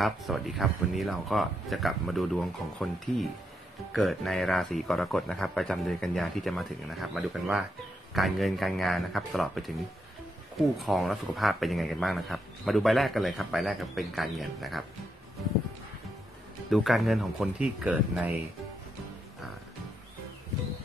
ครับ สวัสดีครับ วันนี้เราก็จะกลับมาดูดวงของคนที่เกิดในราศีกรกฎนะครับ ประจำเดือนกันยาที่จะมาถึงนะครับ มาดูกันว่าการเงินการงานนะครับ ตลอดไปถึงคู่ครองและสุขภาพเป็นยังไงกันบ้างนะครับ มาดูใบแรกกันเลยครับ ใบแรกก็เป็นการเงินนะครับ ดูการเงินของคนที่เกิดใน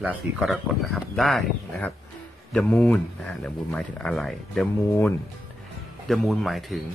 ราศีกรกฎนะครับ ได้นะครับ The Moon นะฮะ The Moon หมายถึงอะไร The Moon The Moon หมายถึง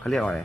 เขาเรียกว่าอะไร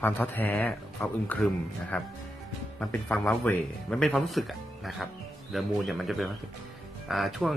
ความท้อแท้ ความอึมครึมนะครับ มันเป็นความว้าเหวมันเป็นความรู้สึกนะครับเดอะมูนเนี่ยมันจะเป็นความรู้สึกช่วง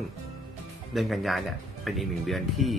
เดือนกันยาเนี่ย เป็นอีกหนึ่งเดือนที่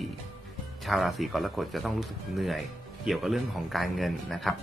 ชาวราศีกรกฎจะต้องรู้สึกเหนื่อย เกี่ยวกับเรื่องของการเงินนะครับ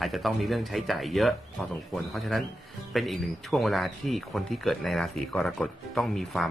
อาจจะต้องมีเรื่องใช้จ่ายเยอะพอสมควร เพราะฉะนั้นเป็นอีกหนึ่งช่วงเวลาที่คนที่เกิดในราศีกรกฎต้องมีความ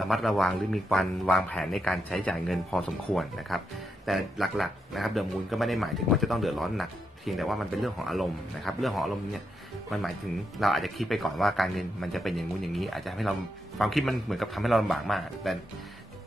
ระมัดระวังหรือมีการวางแผนในการใช้จ่ายเงินพอสมควรนะครับ แต่หลักๆนะครับเดอะมูนก็ไม่ได้หมายถึงว่าจะต้องเดือดร้อนหนักเพียงแต่ว่ามันเป็นเรื่องของอารมณ์นะครับ เรื่องของอารมณ์เนี่ยมันหมายถึงเราอาจจะคิดไปก่อนว่าการเงินมันจะเป็นอย่างงู้นอย่างนี้ อาจจะทำให้เราความคิดมันเหมือนกับทำให้เราลำบากมาก แต่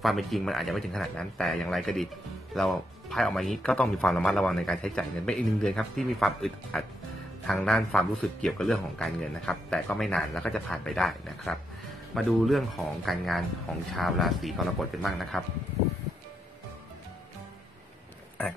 ความเป็นจริงมันอาจจะไม่ถึงขนาดนั้น แต่อย่างไรก็ดีเราไพ่ออกมาอย่างนี้ก็ต้องมีความระมัดระวังในการใช้จ่ายเงินเป็นอีกหนึ่งเดือนครับที่มีความอึดอัดทางด้านความรู้สึกเกี่ยวกับเรื่องของการเงินนะครับ แต่ก็ไม่นานแล้วก็จะผ่านไปได้นะครับ มาดูเรื่องของการงานของชาวราศีกรกฎกันบ้างนะครับ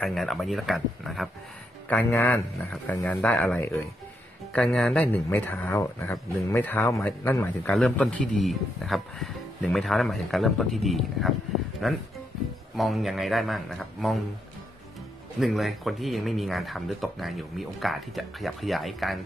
การงานเอาไปนี้แล้วกันนะครับ การงานนะครับ การงานได้อะไรเอ่ยการงานได้หนึ่งไม้เท้านะครับหนึ่งไม้เท้าหมายนั่นหมายถึงการเริ่มต้นที่ดีนะครับหนึ่งไม้เท้านั่นหมายถึงการเริ่มต้นที่ดีนะครับนั้นมองยังไงได้มั่งนะครับ มองหนึ่งเลยคนที่ยังไม่มีงานทำหรือตกงานอยู่มีโอกาสที่จะขยับขยายการ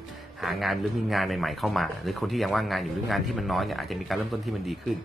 หางานหรือมีงานใหม่ๆเข้ามา หรือคนที่ยังว่างงานอยู่หรืองานที่มันน้อยเนี่ยอาจจะมีการเริ่มต้นที่มันดีขึ้น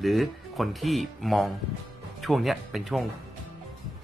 หรือคนที่มองช่วงเนี้ยเป็นช่วง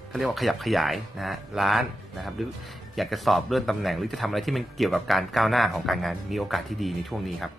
เขาเรียกว่าขยับขยายนะฮะร้านนะครับ หรืออยากจะสอบเลื่อนตำแหน่ง หรือจะทำอะไรที่มันเกี่ยวกับการก้าวหน้าของการงานมีโอกาสที่ดีในช่วงนี้ครับ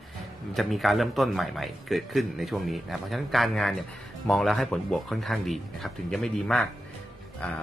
จะมีการเริ่มต้นใหม่ๆ เกิดขึ้นในช่วงนี้นะเพราะฉะนั้นการงานเนี่ยมองแล้วให้ผลบวกค่อนข้างดีนะครับ ถึงจะไม่ดีมาก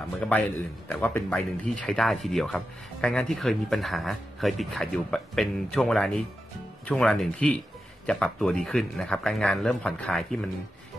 เหมือนกับใบอื่นๆ แต่ว่าเป็นใบหนึ่งที่ใช้ได้ทีเดียวครับ การงานที่เคยมีปัญหาเคยติดขัดอยู่เป็นช่วงเวลานี้ช่วงเวลาหนึ่งที่จะปรับตัวดีขึ้นนะครับ การงานเริ่มผ่อนคลายที่มัน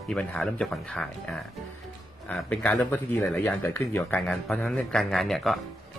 มีปัญหาเริ่มจะผ่อนคลายอ่าเป็นการเริ่มต้นที่ดีหลายๆอย่างเกิดขึ้นเกี่ยวกับการงาน เพราะฉะนั้นเรื่องการงานเนี่ยก็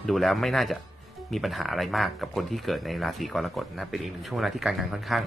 ดูแล้วไม่น่าจะมีปัญหาอะไรมากกับคนที่เกิดในราศีกรกฎนะเป็นอีกหนึ่งช่วงเวลาที่การงานค่อนข้าง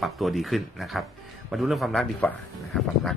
ปรับตัวดีขึ้นนะครับ มาดูเรื่องความรักดีกว่านะครับความรัก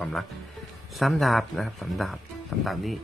ความรักซ้ำดาบนะครับซ้ำดาบซ้ำดาบนี่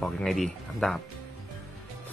บอกยังไงดีซ้ำดาบ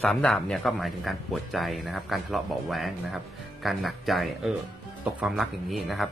สามดาบเนี่ยก็หมายถึงการปวดใจนะครับ การทะเลาะเบาะแว้งนะครับ การหนักใจเออตกความรักอย่างนี้นะครับ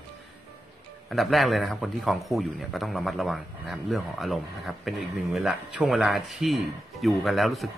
อันดับแรกเลยนะครับ คนที่ครองคู่อยู่เนี่ยก็ต้องระมัดระวังนะครับ เรื่องของอารมณ์นะครับ เป็นอีกหนึ่งเวลาช่วงเวลาที่อยู่กันแล้วรู้สึก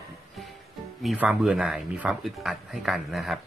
มีความเบื่อหน่าย มีความอึดอัดให้กันนะครับ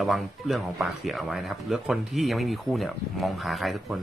ระวังเรื่องของปากเสียงเอาไว้นะครับหรือคนที่ยังไม่มีคู่เนี่ย มองหาใครสักคน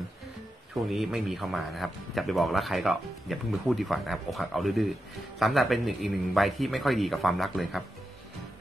ช่วงนี้ไม่มีเข้ามานะครับ จะไปบอกรักใครก็อย่าเพิ่งไปพูดดีกว่านะครับอกหักเอาดื้อๆสามดาบเป็นหนึ่งอีกหนึ่งใบที่ไม่ค่อยดีกับความรักเลยครับ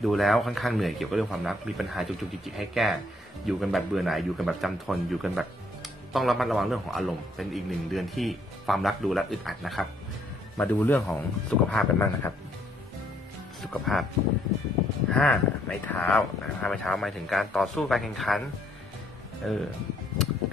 ดูแล้วค่อนข้างเหนื่อยเกี่ยวกับเรื่องความรัก มีปัญหาจุกจิกให้แก้ อยู่กันแบบเบื่อหน่ายอยู่กันแบบจำทน อยู่กันแบบต้องระมัดระวังเรื่องของอารมณ์ เป็นอีกหนึ่งเดือนที่ความรักดูแลอึดอัดนะครับ มาดูเรื่องของสุขภาพกันบ้างนะครับ สุขภาพห้าไม้เท้านะครับไม้เท้าหมายถึงการต่อสู้การแข่งขัน เออ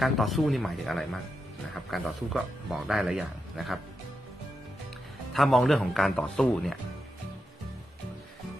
การต่อสู้นี่หมายถึงอะไรมาก นะครับ การต่อสู้ก็บอกได้หลายอย่างนะครับ ถ้ามองเรื่องของการต่อสู้เนี่ย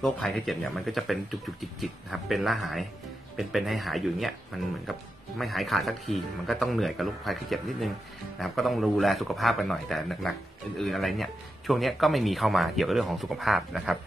โรคภัยไข้เจ็บเนี่ยมันก็จะเป็นจุกจุกจิกจิกนะครับ เป็นละหาย เป็นเป็นให้หายอยู่เงี้ยมันเหมือนกับไม่หายขาดสักที มันก็ต้องเหนื่อยกับโรคภัยไข้เจ็บนิดนึงนะครับ ก็ต้องดูแลสุขภาพกันหน่อยแต่หนักๆอื่นๆอะไรเนี่ย ช่วงนี้ก็ไม่มีเข้ามาเกี่ยวกับเรื่องของสุขภาพนะครับ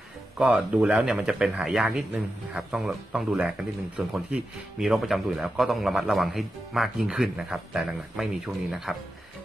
ก็ดูแล้วเนี่ยมันจะเป็นหายากนิดนึงนะครับต้องต้องดูแลกันนิดนึงส่วนคนที่มีโรคประจำตัวอยู่แล้วก็ต้องระมัดระวังให้มากยิ่งขึ้นนะครับ แต่หนักๆไม่มีช่วงนี้นะครับ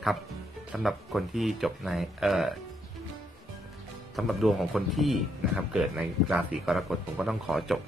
ครับสำหรับคนที่จบในเอ่อสำหรับดวงของคนที่นะครับเกิดในราศีกรกฎผมก็ต้องขอจบ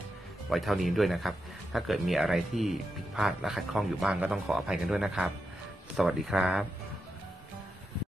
ไว้เท่านี้ด้วยนะครับ ถ้าเกิดมีอะไรที่ผิดพลาดและขัดข้องอยู่บ้างก็ต้องขออภัยกันด้วยนะครับ สวัสดีครับ